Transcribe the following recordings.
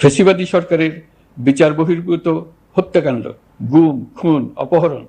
ফেসিবাদী সরকারের বিচার বহির্ভূত হত্যাকাণ্ড, গুম, খুন, অপহরণ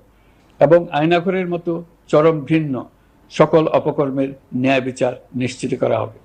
এবং আয়নাঘরের মতো চরম ভিন্ন সকল অপকর্মের ন্যায় বিচার নিশ্চিত করা হবে।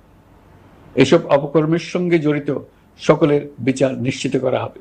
এসব অপকর্মের সঙ্গে জড়িত সকলের বিচার নিশ্চিত করা হবে।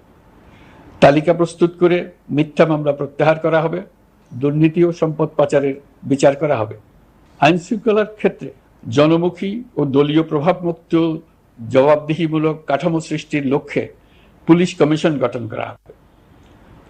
তালিকা প্রস্তুত করে মিথ্যা মামলা প্রত্যাহার করা হবে। দুর্নীতি ও সম্পদ পাচারের বিচার করা হবে। আইন শৃঙ্খলার ক্ষেত্রে জনমুখী ও দলীয় প্রভাবমুক্ত জবাবদিহিমূলক কাঠামো সৃষ্টির লক্ষ্যে পুলিশ কমিশন গঠন করা হবে।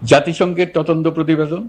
জাতিসংঘের তদন্ত প্রতিবেদন,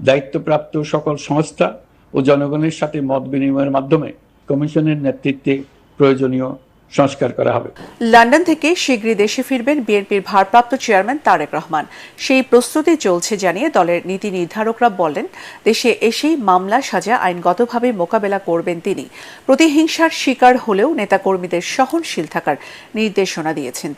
দায়িত্বপ্রাপ্ত সকল সংস্থা ও জনগণের সাথে মত বিনিময়ের মাধ্যমে কমিশনের নেতৃত্বে প্রয়োজনীয় সংস্কার করা হবে। লন্ডন থেকে শীঘ্রই দেশে ফিরবেন বিএনপির ভারপ্রাপ্ত চেয়ারম্যান তারেক রহমান। সেই প্রস্তুতি চলছে জানিয়ে দলের নীতি নির্ধারকরা বলেন, দেশে এসেই মামলা, সাজা আইনগতভাবে মোকাবেলা করবেন তিনি। প্রতিহিংসার শিকার হলেও নেতাকর্মীদের সহনশীল থাকার নির্দেশনা দিয়েছেন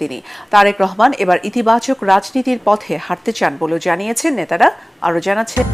তিনি। তারেক রহমান এবার ইতিবাচক রাজনীতির পথে হাঁটতে চান বলেও জানিয়েছেন নেতারা। আরও জানাচ্ছেন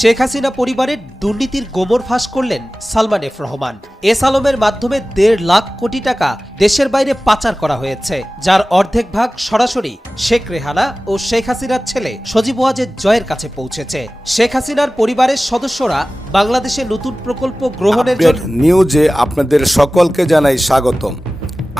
শেখ হাসিনা পরিবারের দুর্নীতির গোমর ফাঁস করলেন সালমান এফ রহমান। এস আলমের মাধ্যমে দেড় লাখ কোটি টাকা দেশের বাইরে পাচার করা হয়েছে যার অর্ধেক ভাগ সরাসরি শেখ রেহানা ও শেখ হাসিনার ছেলে সজীব ওয়াজেদ জয়ের কাছে পৌঁছেছে। শেখ হাসিনার পরিবারের সদস্যরা বাংলাদেশে নতুন প্রকল্প গ্রহণের জন্য নিউজে আপনাদের সকলকে জানাই স্বাগতম।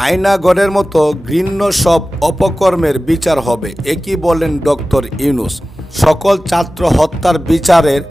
আয়নাগড়ের মতো ঘৃণ্য সব অপকর্মের বিচার হবে একই বলেন ডক্টর ইউনুস? সকল ছাত্র হত্যার বিচারের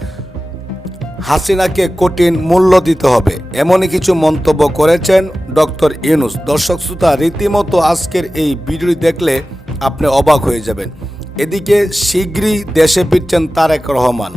হাসিনাকে কঠিন মূল্য দিতে হবে। এমনই কিছু মন্তব্য করেছেন ডক্টর ইউনুস। দর্শক শ্রোতা, রীতিমতো আজকের এই ভিডিওটি দেখলে আপনি অবাক হয়ে যাবেন। এদিকে শীঘ্রই দেশে ফিরছেন তারেক রহমান।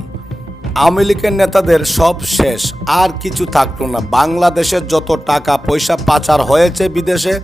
আওয়ামী লীগের নেতাদের সব শেষ। আর কিছু থাকল না। বাংলাদেশের যত টাকা পয়সা পাচার হয়েছে বিদেশে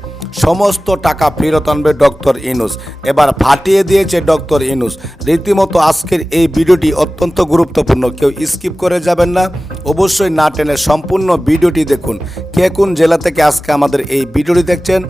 সমস্ত টাকা ফেরত আনবে ডক্টর ইনুস। এবার ফাটিয়ে দিয়েছে ডক্টর ইনুস। রীতিমতো আজকের এই ভিডিওটি অত্যন্ত গুরুত্বপূর্ণ। কেউ স্কিপ করে যাবেন না। অবশ্যই না টেনে সম্পূর্ণ ভিডিওটি দেখুন। কে কোন জেলা থেকে আজকে আমাদের এই ভিডিওটি দেখছেন,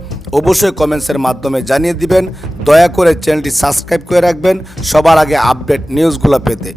অবশ্যই কমেন্টসের মাধ্যমে জানিয়ে দিবেন। দয়া করে চ্যানেলটি সাবস্ক্রাইব করে রাখবেন। সবার আগে আপডেট নিউজগুলো পেতে।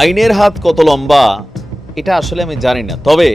আইনের হাত কত লম্বা? এটা আসলে আমি জানি না। তবে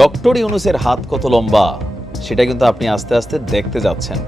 ডক্টর ইউনুসের হাত কত লম্বা? সেটা কিন্তু আপনি আস্তে আস্তে দেখতে যাচ্ছেন।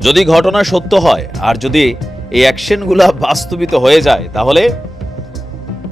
যদি ঘটনা সত্য হয়, আর যদি এই অ্যাকশনগুলা বাস্তবিত হয়ে যায়, তাহলে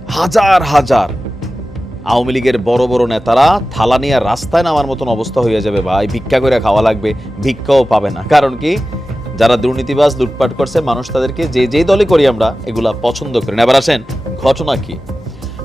হাজার হাজার আওয়ামী লীগের বড় বড় নেতারা থালা নিয়ে রাস্তায় নামার মতন অবস্থা হয়ে যাবে, ভাই। ভিক্ষা করে খাওয়া লাগবে, ভিক্ষাও পাবে না। কারণ কি? যারা দুর্নীতিবাজ, লুটপাট করছে, মানুষ তাদেরকে যে যেই দলে করি আমরা, এগুলা পছন্দ করি না। এবার আসেন, ঘটনা কি?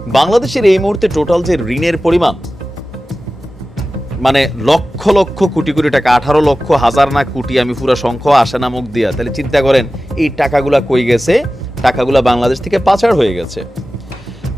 বাংলাদেশের এই মুহূর্তে টোটাল যে ঋণের পরিমাণ মানে লক্ষ লক্ষ কোটি কোটি টাকা, আঠারো লক্ষ, হাজার না কোটি আমি পুরো সংখ্যা আসে না মুখ দিয়া। তাহলে চিন্তা করেন, এই টাকাগুলা কই গেছে? টাকাগুলা বাংলাদেশ থেকে পাচার হয়ে গেছে।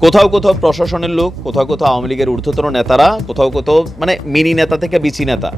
কোথাও কোথাও প্রশাসনের লোক, কোথাও কোথাও আওয়ামী লীগের ঊর্ধ্বতন নেতারা, কোথাও কোথাও মানে মিনি নেতা থেকে বিচি নেতা,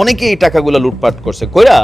অনেকে এই টাকাগুলো লুটপাট করছে। কইরা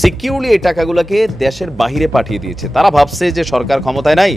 সিকিউরলি এই টাকাগুলোকে দেশের বাহিরে পাঠিয়ে দিয়েছে। তারা ভাবছে যে সরকার ক্ষমতায় নাই,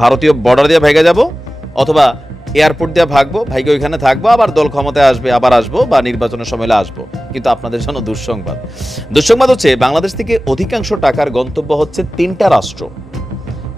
ভারতীয় বর্ডার দিয়ে ভেগে যাব, অথবা এয়ারপোর্ট দিয়ে ভাগবো, ভাইকে ওইখানে থাকব, আবার দল ক্ষমতায় আসবে, আবার আসব বা নির্বাচনের সময় আসব। কিন্তু আপনাদের জন্য দুঃসংবাদ। দুঃসংবাদ হচ্ছে, বাংলাদেশ থেকে অধিকাংশ টাকার গন্তব্য হচ্ছে তিনটা রাষ্ট্র।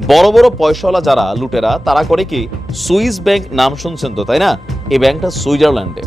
বড় বড় পয়সাওয়ালা যারা, লুটেরা, তারা করে কি, সুইস ব্যাংক নাম শুনছেন তো, তাই না? এই ব্যাংকটা সুইজারল্যান্ডে।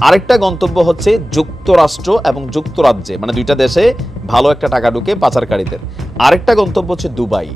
আরেকটা গন্তব্য হচ্ছে যুক্তরাষ্ট্র এবং যুক্তরাজ্যে মানে দুইটা দেশে ভালো একটা টাকা ঢুকে পাচারকারীদের। আরেকটা গন্তব্য হচ্ছে দুবাই।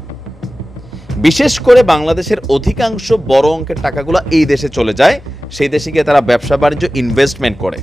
বিশেষ করে বাংলাদেশের অধিকাংশ বড় অঙ্কের টাকাগুলো এই দেশে চলে যায়। সেই দেশে গিয়ে তারা ব্যবসা বাণিজ্য ইনভেস্টমেন্ট করে।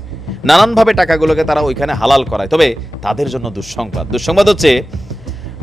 নানানভাবে টাকাগুলোকে তারা ওইখানে হালাল করায়। তবে তাদের জন্য দুঃসংবাদ। দুঃসংবাদ হচ্ছে,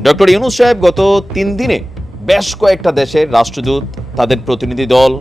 ডক্টর ইউনুস সাহেব গত তিন দিনে বেশ কয়েকটা দেশের রাষ্ট্রদূত, তাদের প্রতিনিধি দল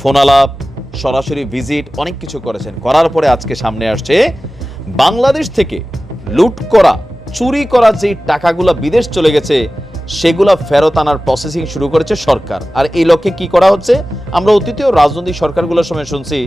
ফোন আলাপ সরাসরি ভিজিট, অনেক কিছু করেছেন। করার পরে আজকে সামনে আসছে, বাংলাদেশ থেকে লুট করা, চুরি করা যে টাকাগুলো বিদেশ চলে গেছে সেগুলা ফেরত আনার প্রসেসিং শুরু করেছে সরকার। আর এই লক্ষ্যে কি করা হচ্ছে? আমরা অতীতেও রাজনৈতিক সরকারগুলোর সময় শুনছি,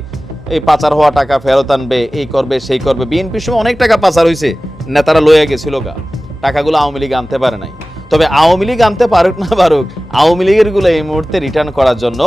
এই পাচার হওয়া টাকা ফেরত আনবে, এই করবে, সেই করবে। বিএনপির সময় অনেক টাকা পাচার হয়েছে, নেতারা লইয়া গেছিল গা। টাকাগুলো আওয়ামী লীগ আনতে পারে নাই। তবে আওয়ামী লীগ আনতে পারুক না পারুক, আওয়ামী লীগেরগুলো এই মুহূর্তে রিটার্ন করার জন্য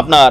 আপনার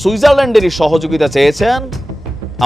সুইজারল্যান্ডেরই সহযোগিতা চেয়েছেন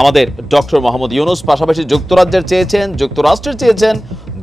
আমাদের ডক্টর মোহাম্মদ ইউনুস, পাশাপাশি যুক্তরাজ্যের চেয়েছেন, যুক্তরাষ্ট্রের চেয়েছেন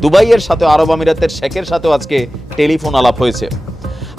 দুবাইয়ের সাথে আরব আমিরাতের শেখের সাথেও আজকে টেলিফোন আলাপ হয়েছে।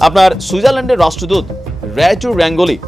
আপনার সুইজারল্যান্ডের রাষ্ট্রদূত র্যাচু র্যাঙ্গলি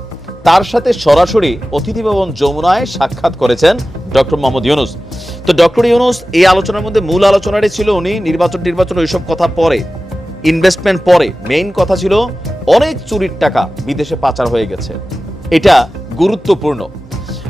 তার সাথে সরাসরি অতিথি ভবন যমুনায় সাক্ষাৎ করেছেন ডক্টর মোহাম্মদ ইউনুস। তো ডক্টর ইউনুস, এই আলোচনার মধ্যে মূল আলোচনাটি ছিল উনি নির্বাচন নির্বাচন ওইসব কথা পরে ইনভেস্টমেন্ট পরে মেইন কথা ছিল অনেক চুরির টাকা বিদেশে পাচার হয়ে গেছে। এটা গুরুত্বপূর্ণ।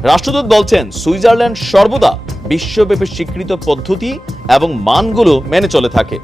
রাষ্ট্রদূত বলছেন, সুইজারল্যান্ড সর্বদা বিশ্বব্যাপী স্বীকৃত পদ্ধতি এবং মানগুলো মেনে চলে থাকে।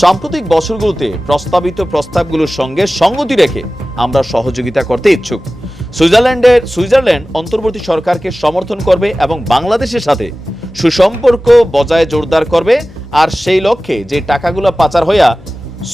সাম্প্রতিক বছরগুলোতে প্রস্তাবিত প্রস্তাবগুলোর সঙ্গে সঙ্গতি রেখে আমরা সহযোগিতা করতে ইচ্ছুক। সুইজারল্যান্ডের, সুইজারল্যান্ড অন্তর্বর্তী সরকারকে সমর্থন করবে এবং বাংলাদেশের সাথে সুসম্পর্ক বজায় জোরদার করবে আর সেই লক্ষ্যে যে টাকাগুলো পাচার হইয়া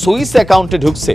সুইস অ্যাকাউন্টে ঢুকছে,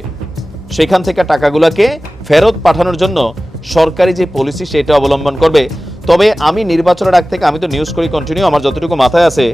সেখান থেকে টাকাগুলোকে ফেরত পাঠানোর জন্য সরকারি যে পলিসি, সেটা অবলম্বন করবে তবে আমি নির্বাচনের আগ থেকে আমি তো নিউজ করি কন্টিনিউ আমার যতটুকু মাথায় আছে,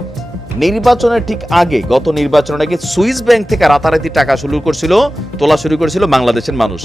নির্বাচনের ঠিক আগে, গত নির্বাচনের আগে সুইস ব্যাংক থেকে রাতারাতি টাকা শুরু করছিল, তোলা শুরু করেছিল বাংলাদেশের মানুষ।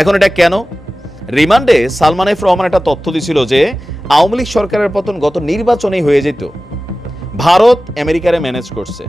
এখন এটা কেন? রিমান্ডে সালমান এফ রহমান একটা তথ্য দিছিল যে, আওয়ামী লীগ সরকারের পতন গত নির্বাচনেই হয়ে যেত। ভারত আমেরিকারে ম্যানেজ করছে।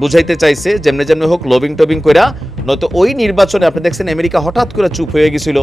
বুঝাইতে চাইছে, যেমনি যেমনি হোক লবিং টবিং কইরা, নয়তো ওই নির্বাচনে আপনি দেখছেন আমেরিকা হঠাৎ করে চুপ হয়ে গেছিল।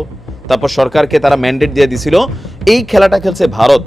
তারপর সরকারকে তারা ম্যান্ডেট দিয়ে দিছিল। এই খেলাটা খেলছে ভারত।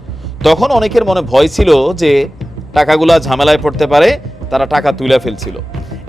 তখন অনেকের মনে ভয় ছিল যে টাকাগুলা ঝামেলায় পড়তে পারে, তারা টাকা তুলে ফেলছিল।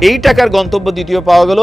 এই টাকার গন্তব্য দ্বিতীয় পাওয়া গেল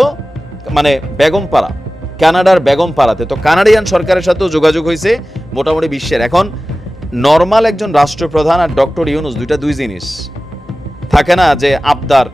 মানে বেগমপাড়া, কানাডার বেগমপাড়াতে। তো কানাডিয়ান সরকারের সাথেও যোগাযোগ হয়েছে, মোটামুটি বিশ্বের। এখন নর্মাল একজন রাষ্ট্রপ্রধান আর ডক্টর ইউনুস দুইটা দুই জিনিস। থাকে না যে আবদার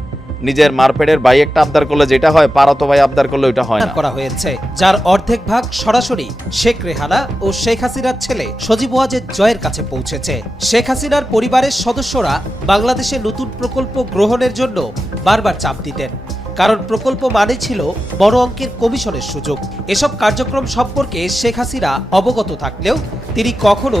নিজের মারপেটের ভাই একটা আবদার করলে যেটা হয়, পারাতো ভাই আবদার করলে ওইটা হয় না। করা হয়েছে, যার অর্ধেক ভাগ সরাসরি শেখ রেহানা ও শেখ হাসিনার ছেলে সজীব ওয়াজেদ জয়ের কাছে পৌঁছেছে। শেখ হাসিনার পরিবারের সদস্যরা বাংলাদেশে নতুন প্রকল্প গ্রহণের জন্য বারবার চাপ দিতেন। কারণ প্রকল্প মানে ছিল বড় অঙ্কের কমিশনের সুযোগ। এসব কার্যক্রম সম্পর্কে শেখ হাসিনা অবগত থাকলেও তিনি কখনো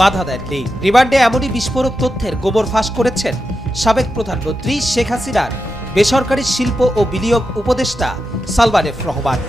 বাধা দেননি। রিমান্ডে এমনই বিস্ফোরক তথ্যের গোবর ফাঁস করেছেন সাবেক প্রধানমন্ত্রী শেখ হাসিনার বেসরকারি শিল্প ও বিনিয়োগ উপদেষ্টা সালমান এফ রহমান।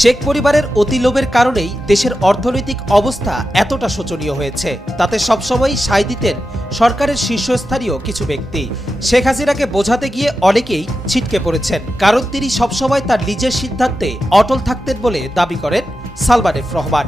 শেখ পরিবারের অতি লোভের কারণেই দেশের অর্থনৈতিক অবস্থা এতটা শোচনীয় হয়েছে। তাতে সবসময়ই সায় দিতেন সরকারের শীর্ষস্থানীয় কিছু ব্যক্তি। শেখ হাসিনাকে বোঝাতে গিয়ে অনেকেই ছিটকে পড়েছেন, কারণ তিনি সবসময় তার নিজের সিদ্ধান্তে অটল থাকতেন বলে দাবি করেন সালমান এফ রহমান।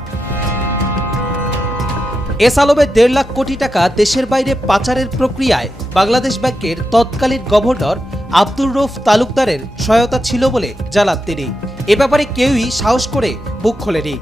এস আলমে দেড় লাখ কোটি টাকা দেশের বাইরে পাচারের প্রক্রিয়ায় বাংলাদেশ ব্যাংকের তৎকালীন গভর্নর আব্দুর রৌফ তালুকদারের সহায়তা ছিল বলে জানান তিনি। এ ব্যাপারে কেউই সাহস করে মুখ খোলেনি।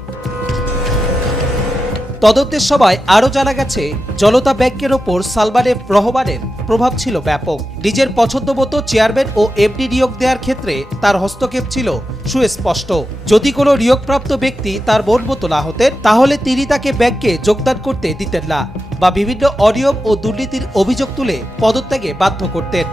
তদন্তের সময় আরও জানা গেছে জনতা ব্যাংকের ওপর সালমানের রহমানের প্রভাব ছিল ব্যাপক। নিজের পছন্দ মতো চেয়ারম্যান ও এমডি নিয়োগ দেওয়ার ক্ষেত্রে তার হস্তক্ষেপ ছিল সুস্পষ্ট। যদি কোনো নিয়োগপ্রাপ্ত ব্যক্তি তার মন মতো না হতেন, তাহলে তিনি তাকে ব্যাংকে যোগদান করতে দিতেন না বা বিভিন্ন অনিয়ম ও দুর্নীতির অভিযোগ তুলে পদত্যাগে বাধ্য করতেন।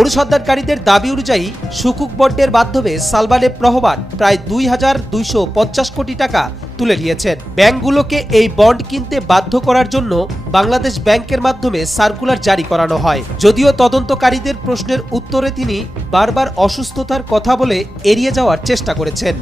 অনুসন্ধানকারীদের দাবি অনুযায়ী, সুকুক বন্ডের মাধ্যমে সালমানের রহমান প্রায় দুই হাজার দুইশো পঞ্চাশ কোটি টাকা তুলে নিয়েছেন। ব্যাংকগুলোকে এই বন্ড কিনতে বাধ্য করার জন্য বাংলাদেশ ব্যাংকের মাধ্যমে সার্কুলার জারি করানো হয়। যদিও তদন্তকারীদের প্রশ্নের উত্তরে তিনি বারবার অসুস্থতার কথা বলে এড়িয়ে যাওয়ার চেষ্টা করেছেন।